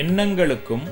எண்ணங்களுக்கும்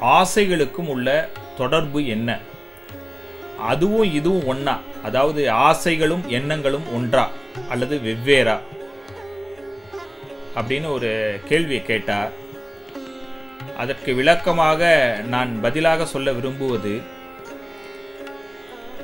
ஆசைகளுக்கும் உள்ள தொடர்பு என்ன? அதுவும் இதுவும் ஒன்றா அதாவது ஆசைகளும் எண்ணங்களும் ஒன்றா அல்லது வெவ்வேறா? அப்படின்னு ஒரு கேள்வியை கேட்டார் அதற்கு விளக்கமாக நான் பதிலாக சொல்ல விரும்புவது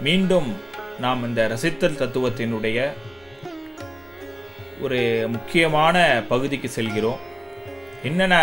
மீண்டும் நாம் இந்த ரசித்தல் தத்துவத்தினுடைய ஒரு முக்கியமான பகுதிக்கு செல்கிறோம். என்னென்னா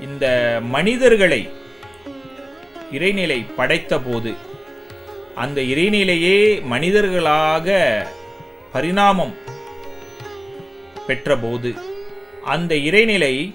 இந்த மனிதர்களை இறைநிலை படைத்த போது அந்த இறைநிலையே மனிதர்களாக பரிணாமம் பெற்றபோது அந்த இறைநிலை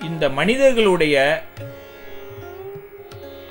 இந்த மனிதர்களுடைய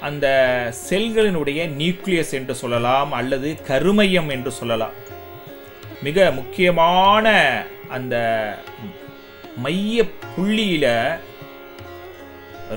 அந்த செல்களினுடைய நியூக்ளியஸ் என்று சொல்லலாம் அல்லது கருமையம் என்று சொல்லலாம். மிக முக்கியமான அந்த மைய புள்ளியில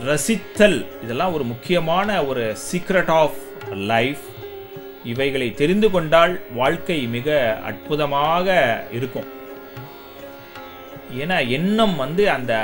ரசித்தல் இதெல்லாம் ஒரு முக்கியமான ஒரு சீக்ரெட் ஆஃப் லைஃப் இவைகளை தெரிந்து கொண்டால் வாழ்க்கை மிக அற்புதமாக இருக்கும். ஏன்னா எண்ணம் வந்து அந்த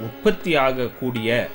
உற்பத்தி ஆகக்கூடிய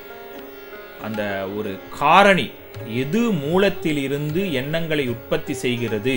அந்த ஒரு காரணி எது மூலத்தில் இருந்து எண்ணங்களை உற்பத்தி செய்கிறது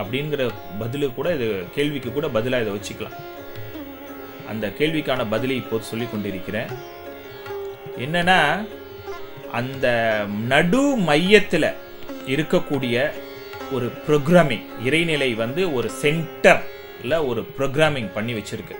அப்படிங்கிற பதிலு கூட இது கேள்விக்கு கூட பதிலாக இதை வச்சுக்கலாம். அந்த கேள்விக்கான பதிலை இப்போது சொல்லி கொண்டிருக்கிறேன். என்னன்னா அந்த நடு மையத்தில் இருக்கக்கூடிய ஒரு ப்ரோக்ராமிங் இறைநிலை வந்து ஒரு சென்டர்ல ஒரு ப்ரோக்ராமிங் பண்ணி வச்சிருக்கு.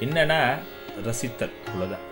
என்னன்னா ரசித்தல் அவ்வளோதான்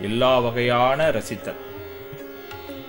எல்லா வகையான ரசித்தல்.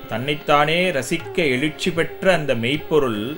தன்னைத்தானே ரசிக்க எழுச்சி பெற்ற அந்த மெய்ப்பொருள்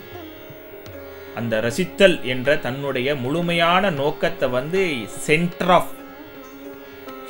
அந்த ரசித்தல் என்ற தன்னுடைய முழுமையான நோக்கத்தை வந்து centre of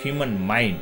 human mind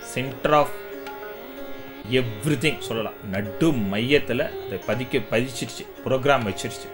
centre of everything சொல்லலாம். நடு மையத்தில் அதை பதிக்க பதிச்சிருச்சு. ப்ரோக்ராம் வச்சிருச்சு.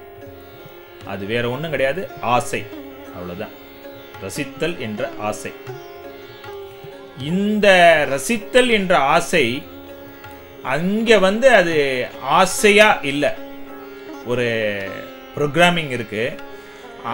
அது வேற ஒன்றும் கிடையாது. ஆசை. அவ்வளோதான் ரசித்தல் என்ற ஆசை. இந்த ரசித்தல் என்ற ஆசை அங்கே வந்து அது ஆசையா இல்லை. ஒரு ப்ரோக்ராமிங் இருக்குது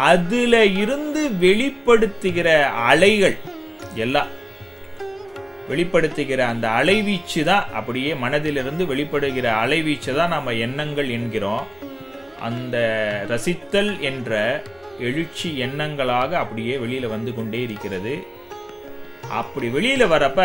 அதில் இருந்து வெளிப்படுத்துகிற அலைகள் எல்லாம் வெளிப்படுத்துகிற அந்த அலைவீச்சு தான் அப்படியே மனதிலிருந்து வெளிப்படுகிற அலைவீச்சு தான் நம்ம எண்ணங்கள் என்கிறோம். அந்த ரசித்தல் என்ற எழுச்சி எண்ணங்களாக அப்படியே வெளியில் வந்து கொண்டே இருக்கிறது. அப்படி வெளியில் வரப்ப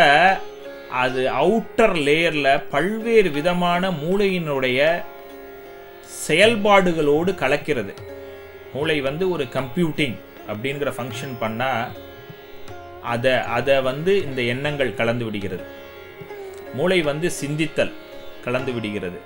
அது அவுட்டர் லேயரில் பல்வேறு விதமான மூளையினுடைய செயல்பாடுகளோடு கலக்கிறது. மூளை வந்து ஒரு கம்ப்யூட்டிங் அப்படிங்கிற ஃபங்க்ஷன் பண்ணால் அதை அதை வந்து இந்த எண்ணங்கள் கலந்து விடுகிறது. மூளை வந்து சிந்தித்தல் கலந்து விடுகிறது.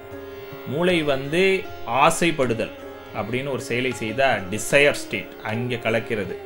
மூளை வந்து ஆசைப்படுதல் அப்படின்னு ஒரு செயலை செய்தால் டிசையர் ஸ்டேட் அங்கே கலக்கிறது.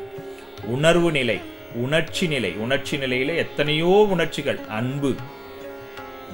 உணர்வு நிலை உணர்ச்சி நிலை உணர்ச்சி நிலையில் எத்தனையோ உணர்ச்சிகள் அன்பு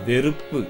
வெறுப்பு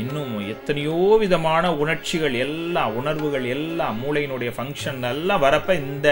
இன்னும் எத்தனையோ விதமான உணர்ச்சிகள் எல்லாம் உணர்வுகள் எல்லாம் மூளையினுடைய ஃபங்க்ஷன் எல்லாம் வரப்ப இந்த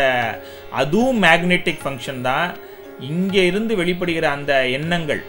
அதுவும் மேக்னெட்டிக் ஃபங்க்ஷன் தான். இங்கே இருந்து வெளிப்படுகிற அந்த எண்ணங்கள்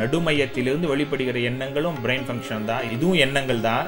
நடுமையத்திலிருந்து வெளிப்படுகிற எண்ணங்களும் பிரெயின் ஃபங்க்ஷன் தான். இதுவும் எண்ணங்கள் தான்.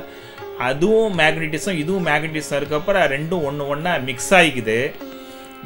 அதுவும் மேக்னெட்டிசம் இதுவும் மேக்னெட்டிசம் இருக்கப்பறம் ரெண்டும் ஒன்று ஒன்றா மிக்ஸ் ஆகிக்குது.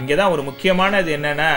இங்கே தான் ஒரு முக்கியமானது என்னென்னா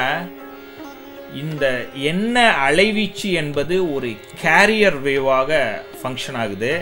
இந்த என்ன அலைவீச்சு என்பது ஒரு கேரியர் வேவாக ஃபங்க்ஷன் ஆகுது.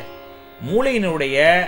மூளையினுடைய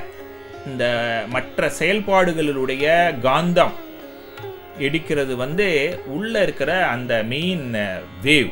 இந்த மற்ற செயல்பாடுகளுடைய காந்தம் எடுக்கிறது வந்து உள்ளே இருக்கிற அந்த மெயின் வேவ்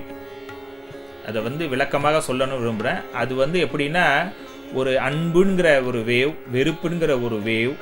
அதை வந்து விளக்கமாக சொல்லணும் விரும்புகிறேன் அது வந்து எப்படின்னா ஒரு அன்புங்கிற ஒரு வேவ் வெறுப்புங்கிற ஒரு வேவ்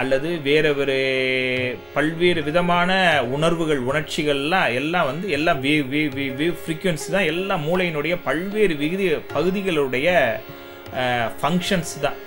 அல்லது வேற வேறு பல்வேறு விதமான உணர்வுகள் உணர்ச்சிகள்லாம் எல்லாம் வந்து எல்லாம் wave wave wave wave frequency தான். எல்லாம் மூளையினுடைய பல்வேறு விகுதி பகுதிகளுடைய ஃபங்க்ஷன்ஸ் தான்.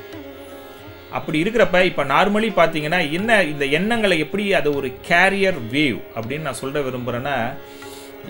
அப்படி இருக்கிறப்ப இப்போ நார்மலி பார்த்தீங்கன்னா என்ன இந்த எண்ணங்களை எப்படி அது ஒரு கேரியர் வேவ் அப்படின்னு நான் சொல்ல விரும்புகிறேன்னா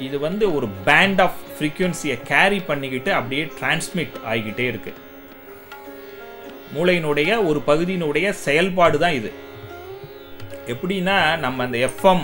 இது வந்து ஒரு பேண்ட் ஆஃப் ஃப்ரீக்குவன்சியை கேரி பண்ணிக்கிட்டு அப்படியே டிரான்ஸ்மிட் ஆகிக்கிட்டே இருக்குது மூளையினுடைய ஒரு பகுதியினுடைய செயல்பாடு தான் இது. எப்படின்னா நம்ம அந்த எஃப்எம்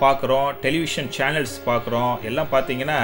பார்க்குறோம் டெலிவிஷன் சேனல்ஸ் பார்க்குறோம் எல்லாம் பார்த்தீங்கன்னா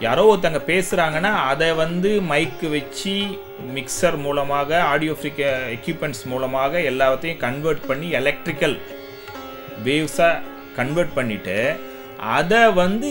யாரோ ஒருத்தங்க பேசுகிறாங்கன்னா அதை வந்து மைக்கு வச்சு மிக்சர் மூலமாக ஆடியோ ஃப்ரீக்க எக்யூப்மெண்ட்ஸ் மூலமாக எல்லாத்தையும் கன்வெர்ட் பண்ணி எலக்ட்ரிக்கல் வேவ்ஸாக கன்வெர்ட் பண்ணிவிட்டு அதை வந்து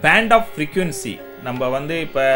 பேண்ட் ஆஃப் ஃப்ரீக்குவென்சி நம்ம வந்து இப்போ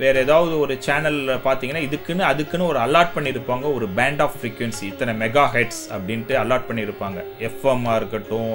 வேறு ஏதாவது ஒரு சேனலில் பார்த்தீங்கன்னா இதுக்குன்னு அதுக்குன்னு ஒரு அலாட் பண்ணியிருப்பாங்க ஒரு பேண்ட் ஆஃப் ஃப்ரீக்வன்சி இத்தனை மெகா ஹெட்ஸ் அப்படின்ட்டு அலாட் பண்ணியிருப்பாங்க எஃப்எம்மாக இருக்கட்டும்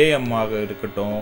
ஏஎம்மாக இருக்கட்டும்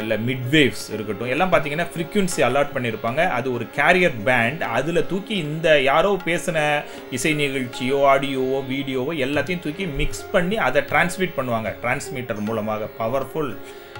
இல்லை மிட்வேவ்ஸ் இருக்கட்டும் எல்லாம் பார்த்தீங்கன்னா ஃப்ரீக்குவென்சி அலாட் பண்ணியிருப்பாங்க அது ஒரு கேரியர் பேண்ட் அதில் தூக்கி இந்த யாரோ பேசின இசை நிகழ்ச்சியோ ஆடியோவோ வீடியோவோ எல்லாத்தையும் தூக்கி மிக்ஸ் பண்ணி அதை டிரான்ஸ்மிட் பண்ணுவாங்க. டிரான்ஸ்மீட்டர் மூலமாக பவர்ஃபுல்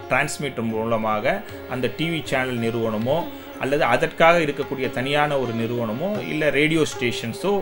டிரான்ஸ்மீட்டர் மூலமாக அந்த டிவி சேனல் நிறுவனமோ அல்லது அதற்காக இருக்கக்கூடிய தனியான ஒரு நிறுவனமோ இல்லை ரேடியோ ஸ்டேஷன்ஸோ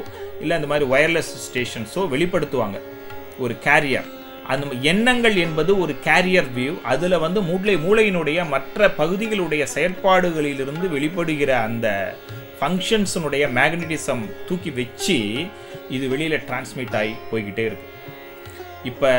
இல்லை அந்த மாதிரி ஒயர்லெஸ் ஸ்டேஷன்ஸோ வெளிப்படுத்துவாங்க. ஒரு கேரியர் அந்த எண்ணங்கள் என்பது ஒரு கேரியர் வியூ அதில் வந்து மூளை மூளையினுடைய மற்ற பகுதிகளுடைய செயற்பாடுகளிலிருந்து வெளிப்படுகிற அந்த ஃபங்க்ஷன்ஸினுடைய மேக்னட்டிசம் தூக்கி வச்சு இது வெளியில் டிரான்ஸ்மிட் ஆகி போய்கிட்டே இருக்கு. இப்போ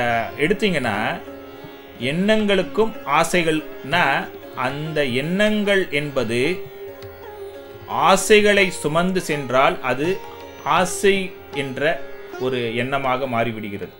எடுத்தீங்கன்னா எண்ணங்களுக்கும் ஆசைகள்னா அந்த எண்ணங்கள் என்பது ஆசைகளை சுமந்து சென்றால் அது ஆசை என்ற ஒரு எண்ணமாக மாறிவிடுகிறது.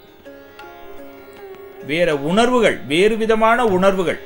வேற உணர்வுகள் வேறு விதமான உணர்வுகள்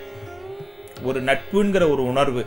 ஒரு நட்புங்கிற ஒரு உணர்வு.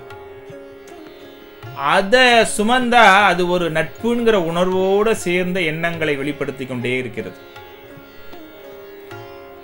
அதை சுமந்தா அது ஒரு நட்புங்கிற உணர்வோடு சேர்ந்த எண்ணங்களை வெளிப்படுத்தி கொண்டே இருக்கிறது.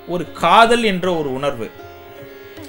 ஒரு காதல் என்ற ஒரு உணர்வு.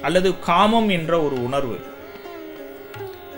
அல்லது காமம் என்ற ஒரு உணர்வு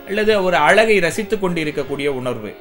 அல்லது ஒரு அழகை ரசித்துக் கொண்டிருக்கக்கூடிய உணர்வு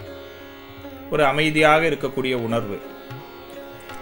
ஒரு அமைதியாக இருக்கக்கூடிய உணர்வு.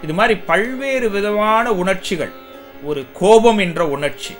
இது மாதிரி பல்வேறு விதமான உணர்ச்சிகள் ஒரு கோபம் என்ற உணர்ச்சி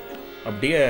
அப்படியே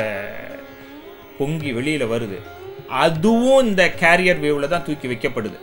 பொங்கி வெளியில் வருது. அதுவும் இந்த கேரியர் வேவில் தான் தூக்கி வைக்கப்படுது.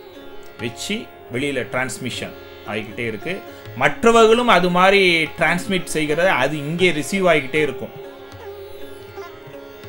வச்சு வெளியில் டிரான்ஸ்மிஷன் ஆகிக்கிட்டே இருக்குது மற்றவர்களும் அது மாதிரி டிரான்ஸ்மிட் செய்கிறத அது இங்கே ரிசீவ் ஆகிக்கிட்டே இருக்கும்.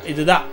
இதுதான்.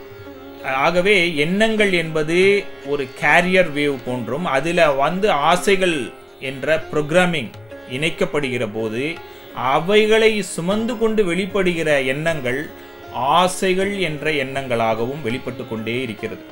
ஆகவே எண்ணங்கள் என்பது ஒரு கேரியர் வேவ் போன்றும் அதில் வந்து ஆசைகள் என்ற ப்ரோக்ராமிங் இணைக்கப்படுகிற போது அவைகளை சுமந்து கொண்டு வெளிப்படுகிற எண்ணங்கள் ஆசைகள் என்ற எண்ணங்களாகவும் வெளிப்பட்டு கொண்டே இருக்கிறது.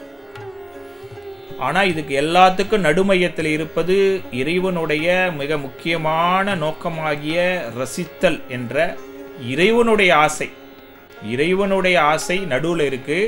ஆனால் இதுக்கு எல்லாத்துக்கும் நடுமையத்தில் இருப்பது இறைவனுடைய மிக முக்கியமான நோக்கமாகிய ரசித்தல் என்ற இறைவனுடைய ஆசை. இறைவனுடைய ஆசை நடுவில் இருக்கு.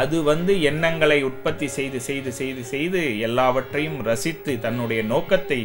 அது வந்து எண்ணங்களை உற்பத்தி செய்து செய்து செய்து செய்து எல்லாவற்றையும் ரசித்து தன்னுடைய நோக்கத்தை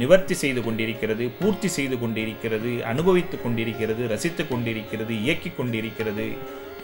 நிவர்த்தி செய்து கொண்டிருக்கிறது பூர்த்தி செய்து கொண்டிருக்கிறது அனுபவித்து கொண்டிருக்கிறது ரசித்து கொண்டிருக்கிறது இயக்கி கொண்டிருக்கிறது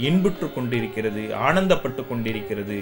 இன்புற்று கொண்டிருக்கிறது ஆனந்தப்பட்டு கொண்டிருக்கிறது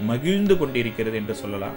மகிழ்ந்து கொண்டிருக்கிறது என்று சொல்லலாம்.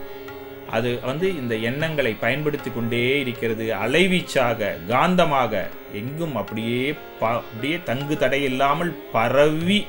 அது வந்து இந்த எண்ணங்களை பயன்படுத்தி கொண்டே இருக்கிறது. அலைவீச்சாக காந்தமாக எங்கும் அப்படியே ப அப்படியே தங்கு தடையில்லாமல் பரவி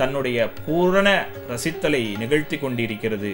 தன்னுடைய பூரண ரசித்தலை நிகழ்த்தி கொண்டிருக்கிறது.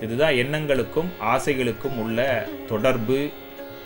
இதுதான் எண்ணங்களுக்கும் ஆசைகளுக்கும் உள்ள தொடர்பு.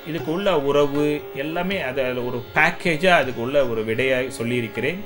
இதுக்கு உள்ள உறவு எல்லாமே அதில் ஒரு பேக்கேஜாக அதுக்கு உள்ள ஒரு விடையாக சொல்லியிருக்கிறேன்.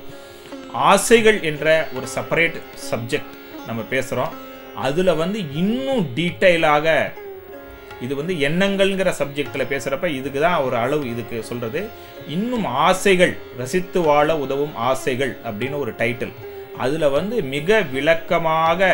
ஆசைகள் என்ற ஒரு செப்பரேட் சப்ஜெக்ட் நம்ம பேசுகிறோம் அதில் வந்து இன்னும் டீட்டெயிலாக இது வந்து எண்ணங்கள்ங்கிற சப்ஜெக்டில் பேசுகிறப்ப இதுக்கு தான் ஒரு அளவு இதுக்கு சொல்கிறது இன்னும் ஆசைகள் ரசித்து வாழ உதவும் ஆசைகள் அப்படின்னு ஒரு டைட்டில். அதில் வந்து மிக விளக்கமாக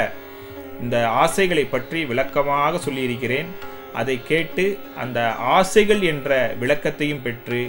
இந்த ஆசைகளை பற்றி விளக்கமாக சொல்லியிருக்கிறேன். அதை கேட்டு அந்த ஆசைகள் என்ற விளக்கத்தையும் பெற்று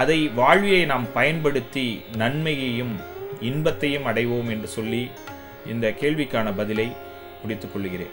அதை வாழ்வியை நாம் பயன்படுத்தி நன்மையையும் இன்பத்தையும் அடைவோம் என்று சொல்லி இந்த கேள்விக்கான பதிலை முடித்துக் கொள்கிறேன்